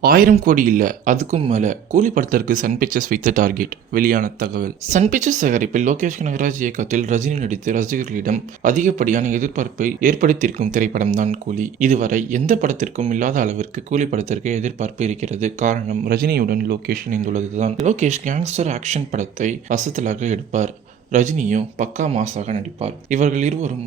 ஆயிரம் கோடி இல்லை அதுக்கும் மேலே கூலி படத்திற்கு சன் பிக்சர்ஸ் வைத்த டார்கெட் வெளியான தகவல். சன் பிக்சர்ஸ் தயாரிப்பில் லோகேஷ் கனகராஜ் இயக்கத்தில் ரஜினி நடித்து ரசிகர்களிடம் அதிகப்படியான எதிர்பார்ப்பை ஏற்படுத்தியிருக்கும் திரைப்படம் தான் கூலி. இதுவரை எந்த படத்திற்கும் இல்லாத அளவிற்கு கூலி படத்திற்கு எதிர்பார்ப்பு இருக்கிறது. காரணம் ரஜினியுடன் லோகேஷ் இணைந்துள்ளதுதான். லோகேஷ் கேங்ஸ்டர் ஆக்ஷன் படத்தை அசத்தலாக எடுப்பார். ரஜினியும் பக்கா மாசாக நடிப்பார். இவர்கள் இருவரும்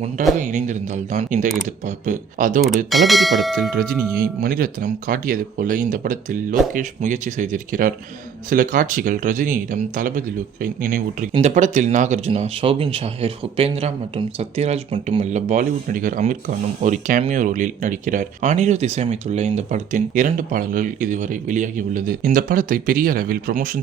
ஒன்றாக இணைந்திருந்தால்தான் இந்த எதிர்பார்ப்பு. அதோடு தளபதி படத்தில் ரஜினியை மணிரத்னம் காட்டியது போல இந்த படத்தில் லோகேஷ் முயற்சி செய்திருக்கிறார். சில காட்சிகள் ரஜினியிடம் தளபதி லுக்கை நினைவூற்று இந்த படத்தில் நாகார்ஜுனா ஷௌபின் ஷாஹிர் உபேந்திரா மற்றும் சத்யராஜ் மட்டுமல்ல பாலிவுட் நடிகர் அமீர் கானும் ஒரு கேமியோ ரோலில் நடிக்கிறார். அனிருத் இசையமைத்துள்ள இந்த படத்தின் இரண்டு பாடல்கள் இதுவரை வெளியாகியுள்ளது. இந்த படத்தை பெரிய அளவில் ப்ரமோஷன்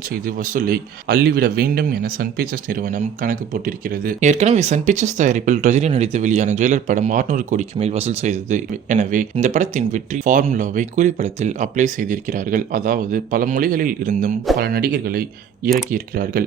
செய்து வசூலை அள்ளிவிட வேண்டும் என சன் பிக்சர்ஸ் நிறுவனம் கணக்கு போட்டிருக்கிறது. ஏற்கனவே சன் பிக்சர்ஸ் தயாரிப்பில் ரஜினி நடித்து வெளியான ஜெயிலர் படம் 600 கோடிக்கு மேல் வசூல் செய்தது. எனவே இந்த படத்தின் வெற்றி ஃபார்முலாவை கூலி படத்தில் அப்ளை செய்திருக்கிறார்கள். அதாவது பல மொழிகளில் இருந்தும் பல நடிகர்களை இறக்கியிருக்கிறார்கள்.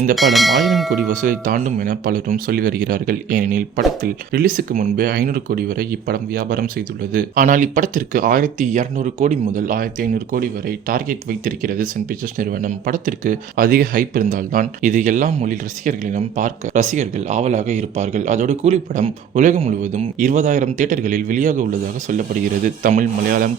இந்த படம் ஆயிரம் கோடி வசூலை தாண்டும் என பலரும் சொல்லி வருகிறார்கள். ஏனெனில் படத்தில் ரிலீஸுக்கு முன்பே ஐநூறு கோடி வரை இப்படம் வியாபாரம் செய்துள்ளது. ஆனால் இப்படத்திற்கு ஆயிரத்தி இரநூறு கோடி முதல் ஆயிரத்தி ஐநூறு கோடி வரை டார்கெட் வைத்திருக்கிறது சன் பிக்சர்ஸ் நிறுவனம். படத்திற்கு அதிக ஹைப் இருந்தால்தான் இது எல்லா மொழி ரசிகர்களிடம் பார்க்க ரசிகர்கள் ஆவலாக இருப்பார்கள். அதோடு கூலி படம் உலகம் முழுவதும் இருபதாயிரம் தியேட்டர்களில் வெளியாக உள்ளதாக சொல்லப்படுகிறது. தமிழ் மலையாளம்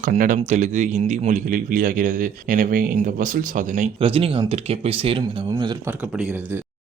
கன்னடம் தெலுங்கு இந்தி மொழிகளில் வெளியாகிறது. எனவே இந்த வசூல் சாதனை ரஜினிகாந்திற்கே போய் சேரும் எனவும் எதிர்பார்க்கப்படுகிறது.